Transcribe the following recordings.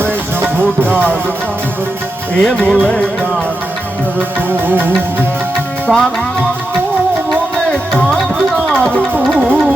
આવે શંભુદાર એ બોલે તું તારા તું બોલે ગાર તું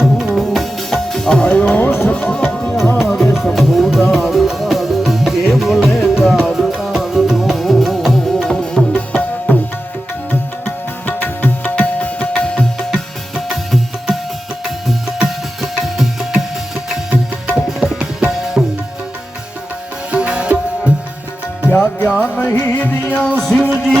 क्या क्या नहीं दिया शिव जी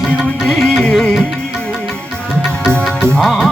शिव जी हाँ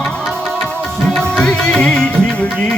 शिव जी शिव जी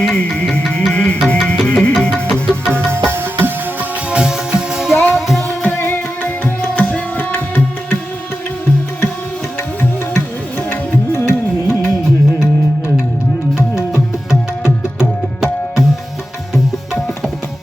क्या क्या नहीं दिया शिव जी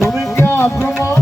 तुम्हें क्या प्रमाण